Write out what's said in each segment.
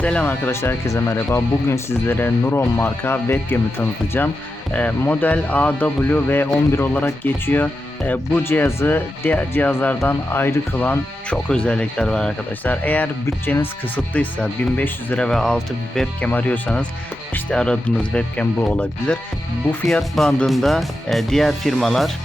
Selam arkadaşlar herkese merhaba. Bugün sizlere Nuron marka webcam'i tanıtacağım. Ee, model AW11 olarak geçiyor. Ee, bu cihazı diğer cihazlardan ayrı kılan çok özellikler var arkadaşlar. Eğer bütçeniz kısıtlıysa 1500 lira ve altı bir webcam arıyorsanız işte aradığınız webcam bu olabilir. Bu fiyat bandında e, diğer firmalar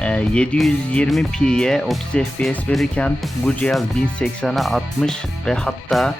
e, 720p'ye 30 fps verirken bu cihaz 1080'a 60 ve hatta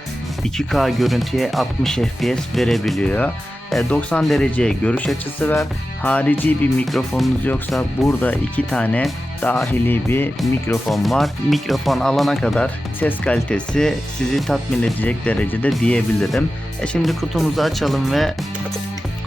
2K görüntüye 60 fps verebiliyor. E, 90 derece görüş açısı var. Harici bir mikrofonunuz yoksa burada iki tane dahili bir mikrofon var. Mikrofon alana kadar ses kalitesi sizi tatmin edecek derecede diyebilirim. E şimdi kutumuzu açalım ve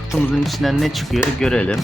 kutumuzun içinden ne çıkıyor görelim.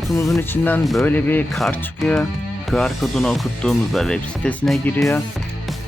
Kutumuzun içinden böyle bir kart çıkıyor. QR kodunu okuttuğumuzda web sitesine giriyor.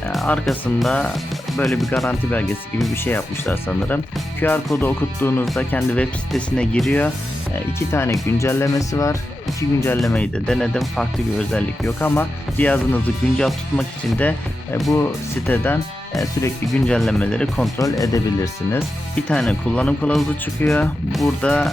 Ee, Arkasında böyle bir garanti belgesi gibi bir şey yapmışlar sanırım. QR kodu okuttuğunuzda kendi web sitesine giriyor. Ee, İki tane güncellemesi var. İki güncellemeyi de denedim. Farklı bir özellik yok ama cihazınızı güncel tutmak için de e, bu siteden e, sürekli güncellemeleri kontrol edebilirsiniz. Bir tane kullanım kılavuzu çıkıyor. Burada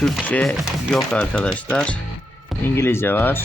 Türkçe yok arkadaşlar. İngilizce var.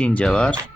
Çince var.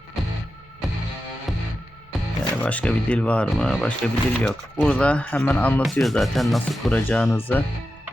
Yani başka bir dil var mı? Başka bir dil yok. Burada hemen anlatıyor zaten nasıl kuracağınızı.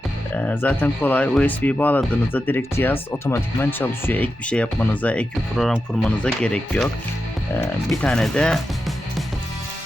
Ee, zaten kolay. USB bağladığınızda direkt cihaz otomatikman çalışıyor. Ek bir şey yapmanıza, ek bir program kurmanıza gerek yok. Ee, bir tane de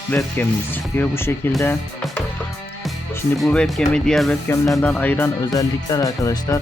webcam'imiz çıkıyor bu şekilde. Şimdi bu webcam'i diğer webcam'lerden ayıran özellikler arkadaşlar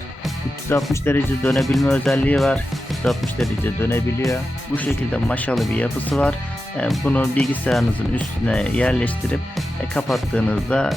360 derece dönebilme özelliği var. 360 derece dönebiliyor. Bu şekilde maşalı bir yapısı var. E, Bunu bilgisayarınızın üstüne yerleştirip e, kapattığınızda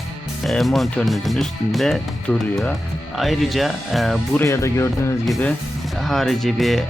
e, monitörünüzün üstünde duruyor. Ayrıca buraya da gördüğünüz gibi harici bir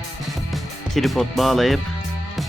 tripod bağlayıp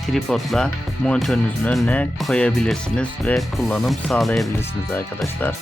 tripodla monitörünüzün önüne koyabilirsiniz ve kullanım sağlayabilirsiniz arkadaşlar.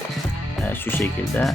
Şu şekilde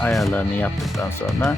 ayarlarını yaptıktan sonra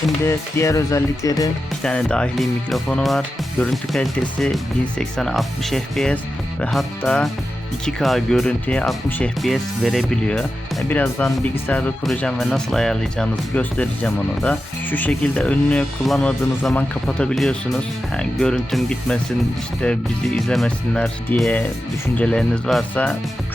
Şimdi diğer özellikleri bir tane dahili mikrofonu var. Görüntü kalitesi 1080'e 60 fps ve hatta 2K görüntüye 60 fps verebiliyor. Birazdan bilgisayarda kuracağım ve nasıl ayarlayacağınızı göstereceğim onu da. Şu şekilde önünü kullanmadığınız zaman kapatabiliyorsunuz. Yani görüntüm gitmesin işte bizi izlemesinler diye düşünceleriniz varsa bu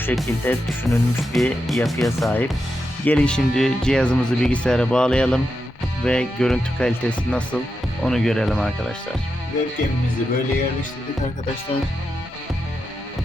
şekilde düşünülmüş bir yapıya sahip. Gelin şimdi cihazımızı bilgisayara bağlayalım ve görüntü kalitesi nasıl onu görelim arkadaşlar. Webcam'imizi böyle yerleştirdik arkadaşlar.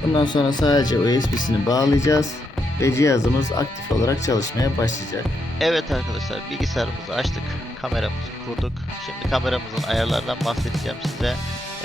Bundan sonra sadece USB'sini bağlayacağız ve cihazımız aktif olarak çalışmaya başlayacak. Evet arkadaşlar bilgisayarımızı açtık. Kameramızı kurduk. Şimdi kameramızın ayarlarından bahsedeceğim size.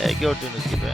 Ee, gördüğünüz gibi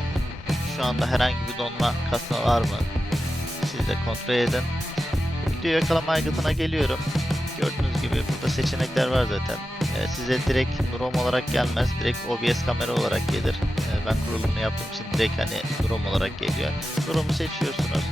şu anda herhangi bir donma kasma var mı? Siz de kontrol edin. Video yakalama aygıtına geliyorum. Gördüğünüz gibi burada seçenekler var zaten. Ee, size direkt ROM olarak gelmez. Direkt OBS kamera olarak gelir. Ee, ben kurulumunu yaptığım için direkt hani ROM olarak geliyor. ROM'u seçiyorsunuz.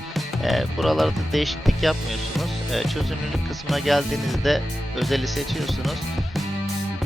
Ee, buralarda değişiklik yapmıyorsunuz. Ee, çözünürlük kısmına geldiğinizde özeli seçiyorsunuz.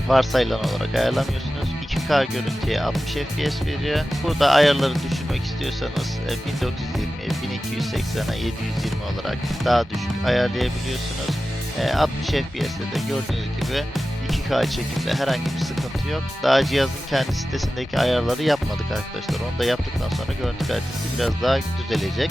Varsayılan olarak ayarlamıyorsunuz. 2K görüntüye 60 FPS veriyor. Burada ayarları düşürmek istiyorsanız e, 1920, 1280'a 720 olarak daha düşük ayarlayabiliyorsunuz. E, 60 FPS'te de gördüğünüz gibi 2K çekimde herhangi bir sıkıntı yok. Daha cihazın kendi sitesindeki ayarları yapmadık arkadaşlar. Onu da yaptıktan sonra görüntü kalitesi biraz daha düzelecek.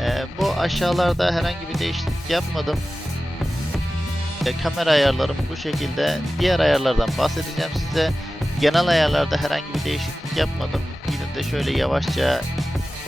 E, bu aşağılarda herhangi bir değişiklik yapmadım. E, kamera ayarlarım bu şekilde. Diğer ayarlardan bahsedeceğim size. Genel ayarlarda herhangi bir değişiklik yapmadım. Yine de şöyle yavaşça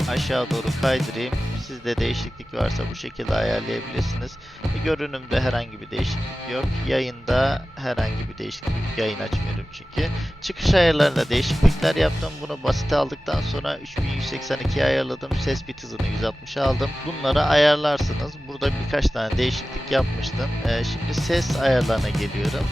aşağı doğru kaydırayım. Sizde değişiklik varsa bu şekilde ayarlayabilirsiniz. E, Görünümde herhangi bir değişiklik yok. Yayında herhangi bir değişiklik yayın açmıyorum çünkü. Çıkış ayarlarında değişiklikler yaptım. Bunu basite aldıktan sonra 3182 ayarladım. Ses bit hızını 160 aldım. Bunları ayarlarsınız. Burada birkaç tane değişiklik yapmıştım. E, şimdi ses ayarlarına geliyorum.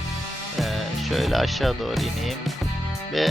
E, şöyle aşağı doğru ineyim ve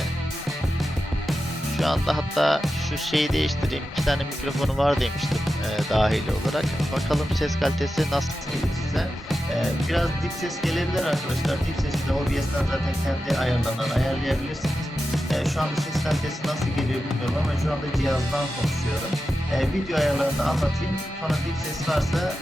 şu anda hatta şu şeyi değiştireyim. İki tane mikrofonu var demiştim e, dahili olarak. Bakalım ses kalitesi nasıl gelir size. E, biraz dip ses gelebilir arkadaşlar. Dip sesi de OBS'den zaten kendi ayarlarından ayarlayabilirsiniz. E, şu anda ses kalitesi nasıl geliyor bilmiyorum ama şu anda cihazdan konuşuyorum. E, video ayarlarını anlatayım. Sonra bir ses varsa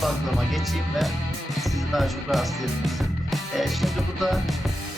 kulaklığıma geçeyim ve sizi daha çok rahatsız etmesin. E, şimdi burada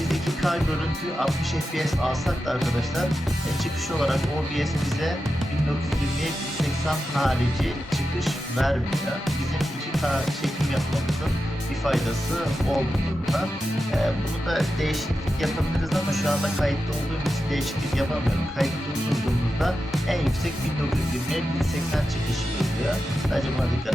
biz 2K görüntü 60 FPS alsak da arkadaşlar e, çıkış olarak OBS bize 1920'ye 1080 harici çıkış vermiyor. Bizim 2K çekim yapmamızın bir faydası olmuyor. E, bunu da değişiklik yapabiliriz ama şu anda kayıtta olduğum için değişiklik yapamıyorum. Kayıt durdurduğumuzda en yüksek 1920'ye 1080 çıkış veriyor. Sadece buna dikkat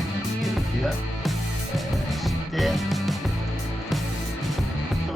etmemiz gerekiyor. E, şimdi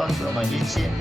kulaklığıma geçeyim.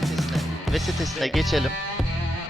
sitesine ve sitesine geçelim.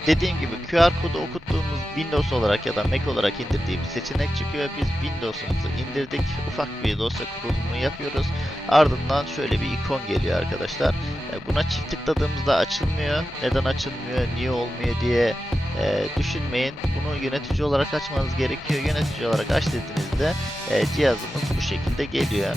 Dediğim gibi QR kodu okuttuğumuz Windows olarak ya da Mac olarak indirdiğimiz seçenek çıkıyor. Biz Windows'umuzu indirdik. Ufak bir dosya kurulumunu yapıyoruz. Ardından şöyle bir ikon geliyor arkadaşlar. E, Buna çift tıkladığımızda açılmıyor. Neden açılmıyor, niye olmuyor diye e, düşünmeyin. Bunu yönetici olarak açmanız gerekiyor. Yönetici olarak aç dediğinizde e, cihazımız bu şekilde geliyor.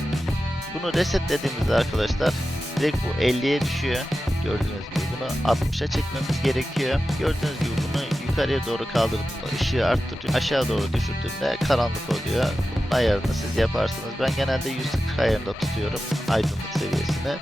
Bunu resetlediğimizde arkadaşlar direkt bu 50'ye düşüyor. Gördüğünüz gibi bunu 60'a çekmemiz gerekiyor. Gördüğünüz gibi bunu yukarıya doğru kaldırdığımda ışığı arttırıyor. Aşağı doğru düşürdüğümde karanlık oluyor. Bunun ayarını siz yaparsınız. Ben genelde 140 ayarında tutuyorum aydınlık seviyesini.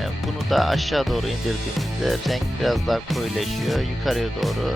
Yani bunu da aşağı doğru indirdiğimizde renk biraz daha koyulaşıyor. Yukarıya doğru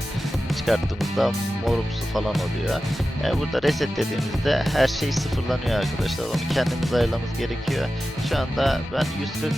çıkarttığımızda morumsu falan oluyor. Yani burada reset dediğimizde her şey sıfırlanıyor arkadaşlar. Onu kendimiz ayarlamamız gerekiyor. Şu anda ben 140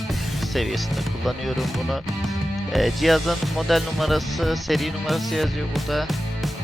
seviyesinde kullanıyorum bunu. Ee, cihazın model numarası, seri numarası yazıyor burada.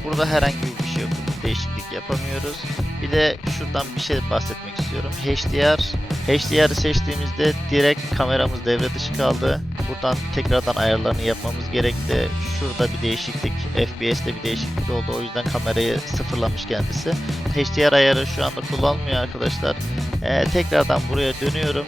Burada herhangi bir şey yok. Değişiklik yapamıyoruz. Bir de şuradan bir şey bahsetmek istiyorum. HDR HDR'ı seçtiğimizde direkt kameramız devre dışı kaldı. Buradan tekrardan ayarlarını yapmamız gerekti. Şurada bir değişiklik, FPS'te bir değişiklik oldu. O yüzden kamerayı sıfırlamış kendisi. HDR ayarı şu anda kullanmıyor arkadaşlar. Ee, tekrardan buraya dönüyorum.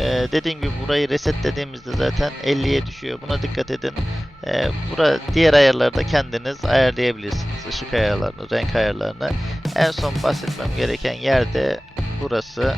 Ee, dediğim gibi burayı resetlediğimizde zaten 50'ye düşüyor. Buna dikkat edin. Ee, bura diğer ayarları da kendiniz ayarlayabilirsiniz. Işık ayarlarını, renk ayarlarını. En son bahsetmem gereken yerde burası.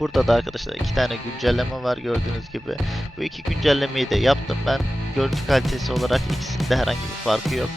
Burada da arkadaşlar iki tane güncelleme var gördüğünüz gibi. Bu iki güncellemeyi de yaptım ben. Görüntü kalitesi olarak ikisinde herhangi bir farkı yok.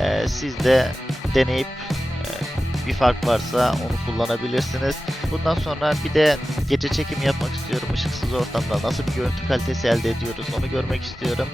Ee, siz de deneyip e, bir fark varsa onu kullanabilirsiniz. Bundan sonra bir de gece çekim yapmak istiyorum. Işıksız ortamda nasıl bir görüntü kalitesi elde ediyoruz onu görmek istiyorum.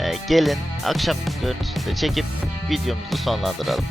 Ee, gelin akşam görüntüsünde çekip videomuzu sonlandıralım.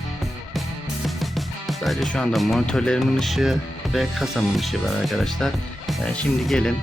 Sadece şu anda monitörlerimin ışığı ve kasamın ışığı var arkadaşlar. Ee, şimdi gelin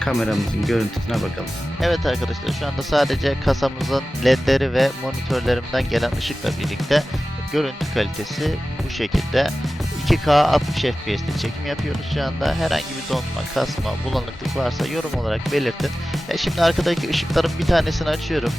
kameramızın görüntüsüne bakalım. Evet arkadaşlar şu anda sadece kasamızın ledleri ve monitörlerimden gelen ışıkla birlikte görüntü kalitesi bu şekilde. 2K 60 FPS'te çekim yapıyoruz şu anda. Herhangi bir donma, kasma, bulanıklık varsa yorum olarak belirtin. E şimdi arkadaki ışıkların bir tanesini açıyorum.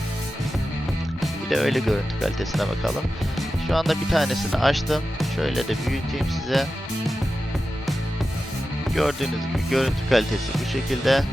Bir de öyle görüntü kalitesine bakalım. Şu anda bir tanesini açtım. Şöyle de büyüteyim size. Gördüğünüz gibi görüntü kalitesi bu şekilde.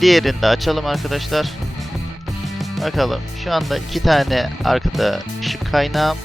Diğerini de açalım arkadaşlar. Bakalım. Şu anda iki tane arkada ışık kaynağım,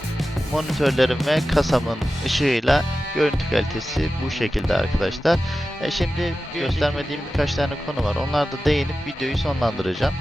monitörlerim ve kasamın ışığıyla görüntü kalitesi bu şekilde arkadaşlar. E şimdi göstermediğim birkaç tane konu var. Onlarda değinip videoyu sonlandıracağım.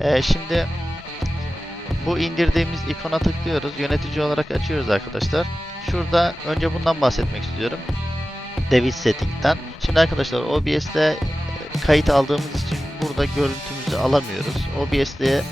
E şimdi bu indirdiğimiz ikona tıklıyoruz. Yönetici olarak açıyoruz arkadaşlar. Şurada önce bundan bahsetmek istiyorum. Device Setting'den. Şimdi arkadaşlar OBS'te e, kayıt aldığımız için burada görüntümüzü alamıyoruz. OBS'te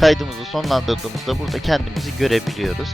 kaydımızı sonlandırdığımızda burada kendimizi görebiliyoruz.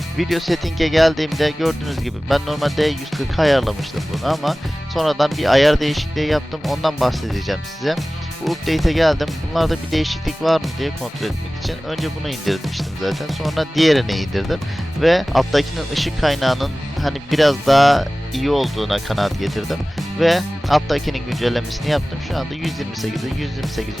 Video setting'e geldiğimde gördüğünüz gibi ben normalde 140 ayarlamıştım bunu ama sonradan bir ayar değişikliği yaptım. Ondan bahsedeceğim size. Bu update'e geldim. Bunlarda bir değişiklik var mı diye kontrol etmek için. Önce bunu indirmiştim zaten. Sonra diğerini indirdim. Ve alttakinin ışık kaynağının hani biraz daha iyi olduğuna kanaat getirdim. Ve alttakinin güncellemesini yaptım. Şu anda 128'e 128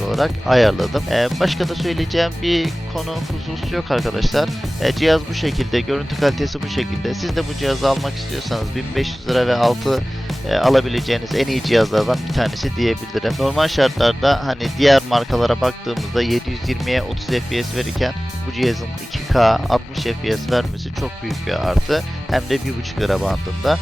olarak ayarladım. Ee, başka da söyleyeceğim bir konu husus yok arkadaşlar. Ee, cihaz bu şekilde, görüntü kalitesi bu şekilde. Siz de bu cihazı almak istiyorsanız 1500 lira ve altı e, alabileceğiniz en iyi cihazlardan bir tanesi diyebilirim. Normal şartlarda hani diğer markalara baktığımızda 720'ye 30 FPS verirken bu cihazın 2K 60 FPS vermesi çok büyük bir artı. Hem de 1.5 lira bandında.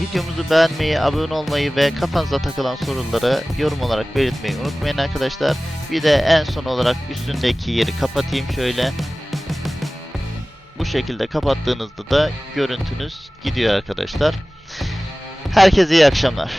Videomuzu beğenmeyi, abone olmayı ve kafanıza takılan soruları yorum olarak belirtmeyi unutmayın arkadaşlar. Bir de en son olarak üstündeki yeri kapatayım şöyle. Bu şekilde kapattığınızda da görüntünüz gidiyor arkadaşlar. Herkese iyi akşamlar.